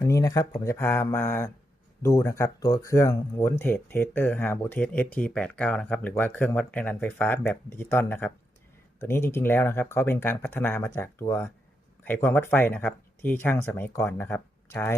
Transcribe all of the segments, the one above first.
วันนี้นะครับผมจะพามาดูนะครับตัวเครื่อง Voltage Tester Harbo Test ST89 นะครับหรือว่าเครื่องวัดแรงดันไฟฟ้าแบบดิจิตอลนะครับ ตัวนี้จริงๆแล้วนะครับเขาเป็นการพัฒนามาจากตัวไขควงวัดไฟนะครับ ที่ช่างสมัยก่อนนะครับ ใช้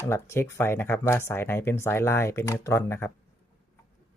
สำหรับเช็คไฟนะครับ ว่าสายไหนเป็นสายไล่เป็นนิวตรอนนะครับ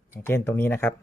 อย่างเช่นตรงนี้นะครับ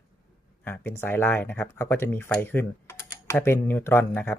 อ่าเป็นสายไล่นะครับเขาก็จะมีไฟขึ้น ถ้าเป็นนิวตรอนนะครับ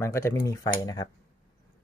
มันก็จะไม่มีไฟนะครับ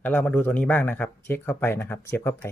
แล้วเรามาดูตัวนี้บ้างนะครับ เช็คเข้าไปนะครับ เสียบเข้าไป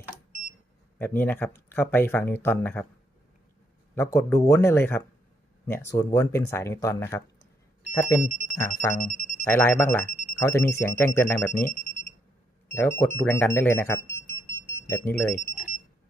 แบบนี้นะครับ เข้าไปฝั่งนิวตันนะครับ แล้วกดดูโวลต์ได้เลยครับ เนี่ยศูนย์โวลต์เป็นสายนิวตันนะครับ ถ้าเป็นอ่าฝั่งสายไลน์บ้างล่ะ เขาจะมีเสียงแจ้งเตือนดังแบบนี้ แล้วก็กดดูแรงดันได้เลยนะครับ แบบนี้เลย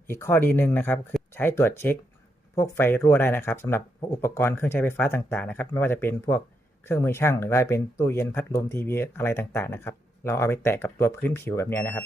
อีกข้อดีหนึ่งนะครับ คือใช้ตรวจเช็ค พวกไฟรั่วได้นะครับสำหรับพวกอุปกรณ์เครื่องใช้ไฟฟ้าต่างๆนะครับ ไม่ว่าจะเป็นพวก เครื่องมือช่างหรือว่าเป็นตู้เย็นพัดลมทีวีอะไรต่างๆนะครับ เราเอาไปแตะกับตัวพื้นผิวแบบนี้นะครับ